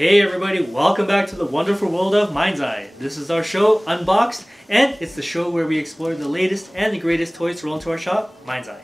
Hey everybody, welcome back to the wonderful world of Mindzai. This is our show, Unboxed, and it's the show where we explore the latest and the greatest toys to roll into our shop, Mindzai.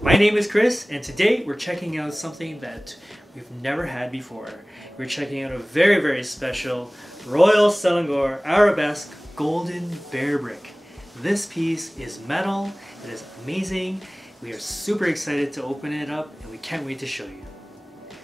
My name is Chris, and today we're checking out something that we've never had before. We're checking out a very, very special Royal Selangor Arabesque Golden Bearbrick. This piece is metal, it is amazing, we are super excited to open it up, and we can't wait to show you.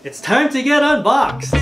It's time to get unboxed!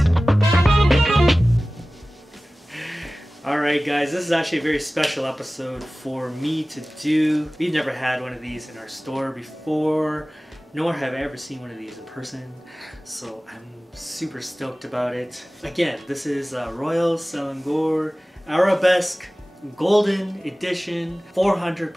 Alright guys, this is actually a very special episode for me to do. We've never had one of these in our store before, nor have I ever seen one of these in person, so I'm super stoked about it. Again, this is uh, Royal Selangor Arabesque Golden Edition 400%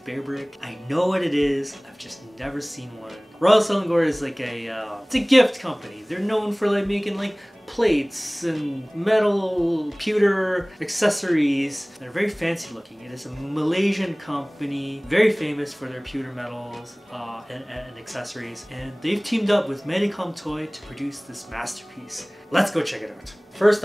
Bearbrick. I know what it is, I've just never seen one. Royal Selangor is like a, uh, it's a gift company. They're known for like making like plates and metal pewter accessories. They're very fancy looking. It is a Malaysian company, very famous for their pewter metals uh, and, and, accessories. And they've teamed up with Medicom Toy to produce this masterpiece. Let's go check it out. First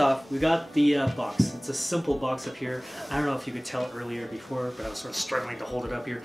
off, we got the uh, box. It's a simple box up here. I don't know if you could tell earlier before, but I was sort of struggling to hold it up here.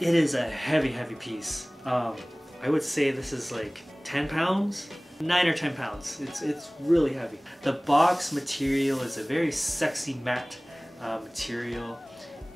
It is a heavy, heavy piece. Um, I would say this is like 10 pounds, 9 or 10 pounds. It's, it's really heavy. The box material is a very sexy matte uh, material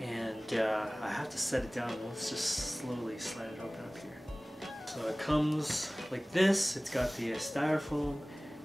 and uh, I have to set it down. Let's just slowly slide it open up here. So it comes like this. It's got the uh, styrofoam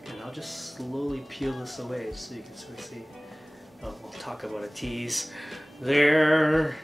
and I'll just slowly peel this away so you can sort of see. Oh, we'll talk about a tease. There.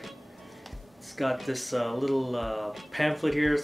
It's got this uh, little uh, pamphlet here.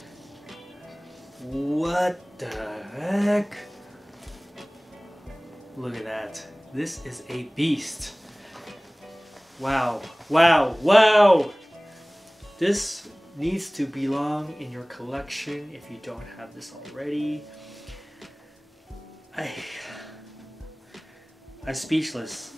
What the heck? Look at that. This is a beast. Wow, wow, wow! This needs to belong in your collection if you don't have this already. I, I'm speechless.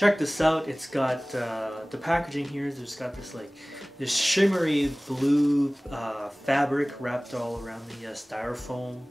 Check this out. It's got uh, the packaging here. There's got this like this shimmery blue uh, fabric wrapped all around the uh, styrofoam.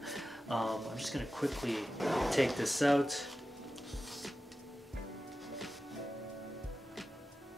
Um, I'm just gonna quickly take this out.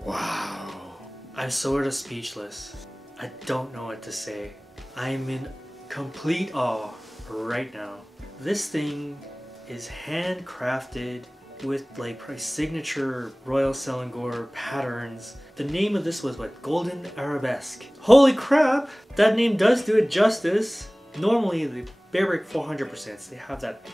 Wow. I'm sort of speechless. I don't know what to say. I'm in complete awe right now. This thing is handcrafted with like probably signature Royal Selangor patterns. The name of this was what? Golden Arabesque. Holy crap! That name does do it justice. Normally the Bearbrick 400% they have that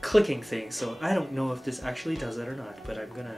clicking thing so I don't know if this actually does it or not but I'm gonna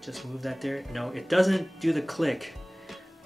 just move that there. No it doesn't do the click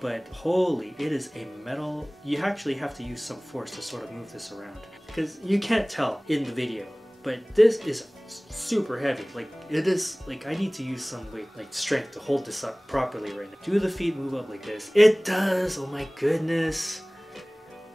but holy it is a metal you actually have to use some force to sort of move this around because you can't tell in the video but this is super heavy. Like it is like I need to use some weight like strength to hold this up properly right now. Do the feet move up like this. It does! Oh my goodness.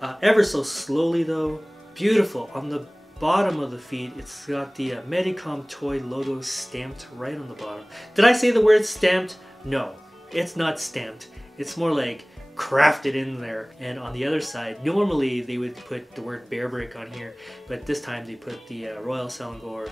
Uh, ever so slowly though. Beautiful. On the bottom of the feet it's got the uh, Medicom toy logo stamped right on the bottom. Did I say the word stamped? No. It's not stamped. It's more like crafted in there. And on the other side, normally they would put the word Bearbrick on here, but this time they put the uh, Royal Selangor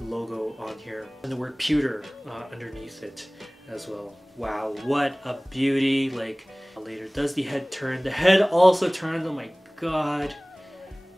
logo on here and the word pewter uh, underneath it as well. Wow, what a beauty. Like later, does the head turn? The head also turns, oh my god.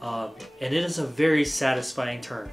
Um, and it is a very satisfying turn,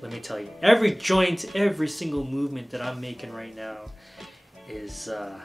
let me tell you. Every joint, every single movement that I'm making right now is uh,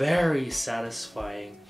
very satisfying.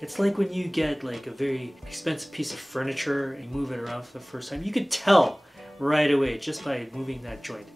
It's like when you get like a very expensive piece of furniture and move it around for the first time. You could tell right away just by moving that joint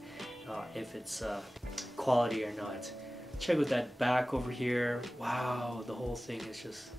uh, if it's uh, quality or not. Check out that back over here. Wow, the whole thing is just...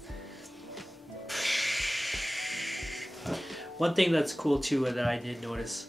One thing that's cool too that I did notice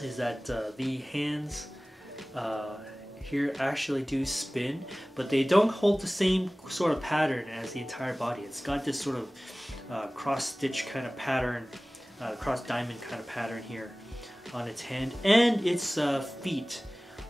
is that uh, the hands uh, here actually do spin, but they don't hold the same sort of pattern as the entire body. It's got this sort of uh, cross stitch kind of pattern, uh, cross diamond kind of pattern here on its hand and its uh, feet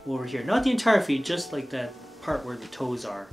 over here. Not the entire feet, just like that part where the toes are.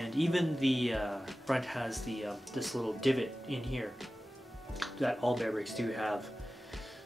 And even the uh, front has the uh, this little divot in here that all Bearbricks do have.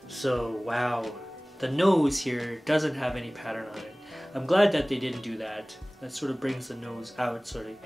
So wow, the nose here doesn't have any pattern on it. I'm glad that they didn't do that. That sort of brings the nose out, sort of.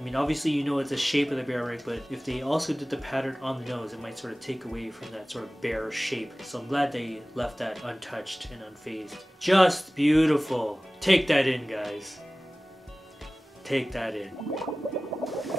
I mean, obviously you know it's the shape of the Bearbrick, but if they also did the pattern on the nose, it might sort of take away from that sort of bear shape. So I'm glad they left that untouched and unfazed. Just beautiful. Take that in, guys. Take that in.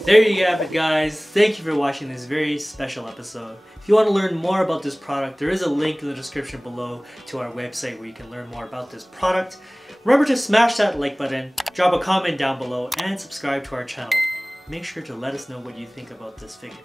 There you have it, guys. Thank you for watching this very special episode. You want to learn more about this product, there is a link in the description below to our website where you can learn more about this product. Remember to smash that like button, drop a comment down below, and subscribe to our channel. Make sure to let us know what you think about this figure.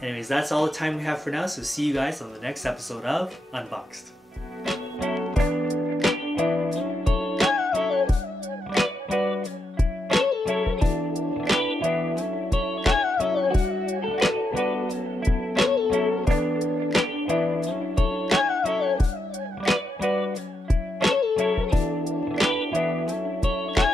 Anyways, that's all the time we have for now, so see you guys on the next episode of Unboxed.